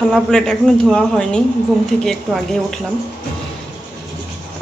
থালা প্লেট এখনও ধোয়া হয়নি। ঘুম থেকে একটু আগে উঠলাম।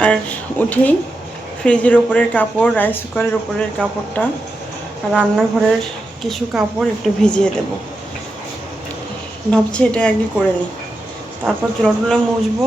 আর উঠেই ফ্রিজের ওপরের কাপড় রাইস কুকারের ওপরের কাপড়টা, আর রান্নাঘরের কিছু কাপড় একটু ভিজিয়ে দেব। ভাবছি এটা আগে করে নিই। তারপর চুলাটুলা মুছবো,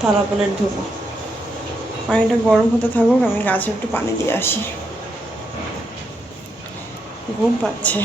থালা প্লেট ধোবো। পানিটা গরম হতে থাকুক, আমি গাছে একটু পানি দিয়ে আসি। ঘুম পাচ্ছে।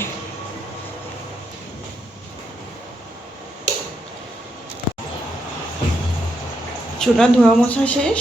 চুলা ধোয়া মোছা শেষ,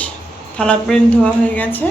থালা প্লেট ধোয়া হয়ে গেছে,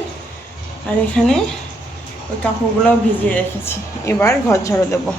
আর এখানে ওই কাপড়গুলো ভিজিয়ে রেখেছি। এবার ঘর ঝাড়ু দেবো।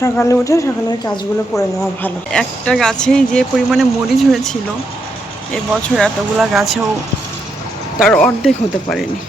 সকালে উঠে সকালে ওই কাজগুলো করে নেওয়া ভালো। একটা গাছেই যে পরিমাণে মরিচ হয়েছিল, এবছর এতগুলা গাছেও তার অর্ধেক হতে পারেনি।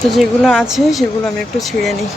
তো যেগুলো আছে সেগুলো আমি একটু ছিঁড়ে নিই।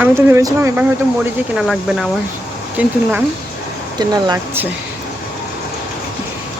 আমি তো ভেবেছিলাম এবার হয়তো মরিচে কেনা লাগবে না আমার, কিন্তু না, কেনা লাগছে।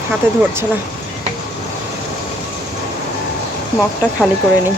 হাতে ধরছে না। মগটা খালি করে নিই।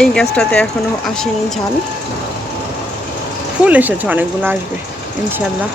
এই গ্যাসটাতে এখনও আসেনি ঝাল। ফুল এসেছে, অনেকগুলো আসবে ইনশাল্লাহ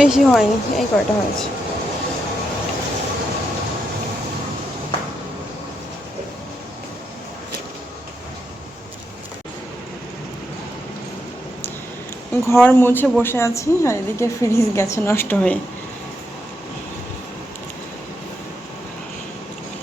বেশি হয়নি, এই কয়টা হয়েছে? ঘর মুছে বসে আছি আর এদিকে ফ্রিজ গেছে নষ্ট হয়ে।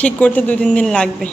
ঠিক করতে দু তিন দিন লাগবে।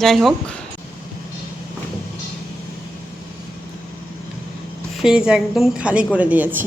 যাই হোক। ফ্রিজ একদম খালি করে দিয়েছি।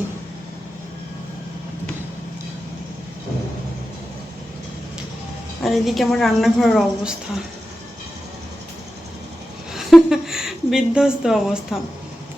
আর এদিকে আমার রান্নাঘরের অবস্থা। বিধ্বস্ত অবস্থা।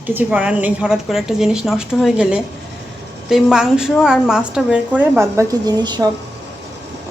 কিছু করার নেই, হঠাৎ করে একটা জিনিস নষ্ট হয়ে গেলে। তো এই মাংস আর মাছটা বের করে বাদবাকি জিনিস সব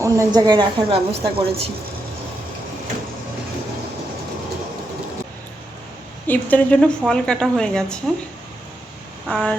অন্য এক জায়গায় রাখার ব্যবস্থা করেছি। ইফতারের জন্য ফল কাটা হয়ে গেছে। আর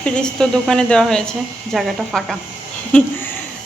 ফ্রিজ তো দোকানে দেওয়া হয়েছে, জায়গাটা ফাঁকা।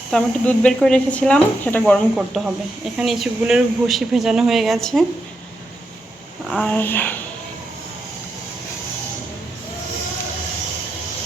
তো আমি একটু দুধ বের করে রেখেছিলাম, সেটা গরম করতে হবে। এখানে ইচুকগুলোর ভুসি ভেজানো হয়ে গেছে। আর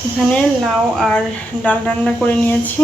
এখানে লাউ আর ডাল রান্না করে নিয়েছি।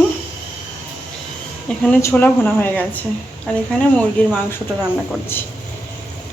এখানে ছোলা ভোনা হয়ে গেছে। আর এখানে মুরগির মাংসটা রান্না করছি।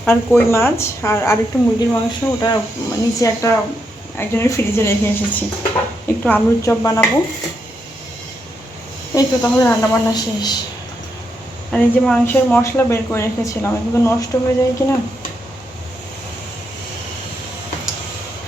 আর কই মাছ আর আরেকটু মুরগির মাংস, ওটা নিচে একটা, একজনের ফ্রিজে রেখে এসেছি। একটু আলুর চপ বানাবো। এই তো তাহলে রান্নাবান্না শেষ। আর এই যে মাংসের মশলা বের করে রেখেছিলাম, এগুলো তো নষ্ট হয়ে যায় কি না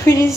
ফ্রিজ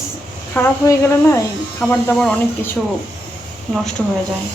খারাপ হয়ে গেলে না এই খাবার দাবার অনেক কিছু নষ্ট হয়ে যায়।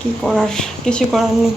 কি করার? কিছু করার নেই।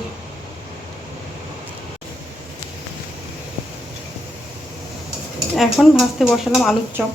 এখন ভাজতে বসালাম আলুর চপ।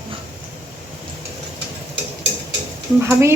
ভাবি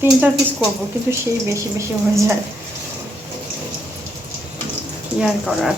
তিন চার পিস করব, কিন্তু সেই বেশি বেশি হয়ে যায়। কি আর করার?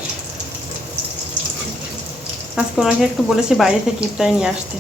আজকে ওনাকে একটু বলেছি বাইরে থেকে ইফতারি নিয়ে আসতে।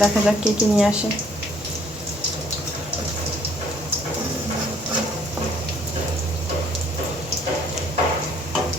দেখা যাক কে কে নিয়ে আসে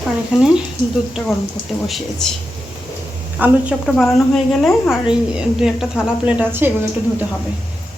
আর এখানে দুধটা গরম করতে বসিয়েছি। আলুর চপটা বানানো হয়ে গেলে আর এই দু একটা থালা প্লেট আছে, এগুলো একটু ধুতে হবে।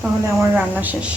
তাহলে আমার রান্না শেষ।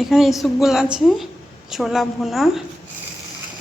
এখানে ইসুপগুলো আছে, ছোলা, ভুনা,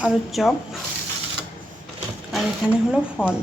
আলুর চপ, আর এখানে হলো ফল।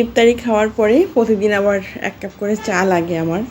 ইফতারি খাওয়ার পরে প্রতিদিন আবার এক কাপ করে চা লাগে আমার।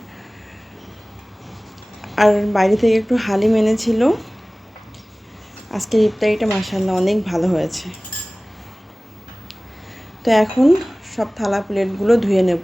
আর বাইরে থেকে একটু হালিম এনেছিল। আজকের ইফতারিটা মাসাল্লাহ অনেক ভালো হয়েছে। তো এখন সব থালা প্লেটগুলো ধুয়ে নেব।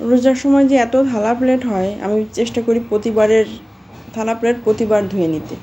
রোজার সময় যে এত থালা প্লেট হয়, আমি চেষ্টা করি প্রতিবারের থালা প্লেট প্রতিবার ধুয়ে নিতে।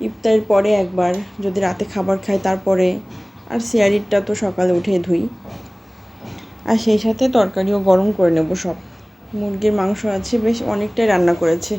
ইফতারের পরে একবার, যদি রাতে খাবার খাই তারপরে আর সিয়ারিটা তো সকালে উঠে ধুই। আর সেই সাথে তরকারিও গরম করে নেব সব। মুরগির মাংস আছে, বেশ অনেকটাই রান্না করেছে।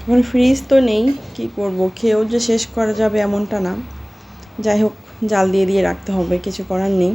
এখন ফ্রিজ তো নেই, কি করব? খেয়েও যে শেষ করা যাবে এমনটা না। যাই হোক, জাল দিয়ে দিয়ে রাখতে হবে, কিছু করার নেই।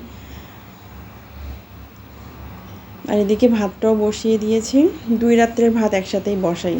আর এদিকে ভাতটাও বসিয়ে দিয়েছি। দুই রাত্রের ভাত একসাথেই বসাই।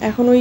এখন ওই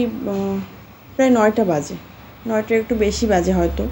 প্রায় নয়টা বাজে। নয়টা একটু বেশি বাজে হয়তো।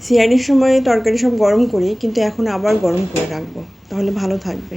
সিআইডির সময় তরকারি সব গরম করি, কিন্তু এখন আবার গরম করে রাখব। তাহলে ভালো থাকবে।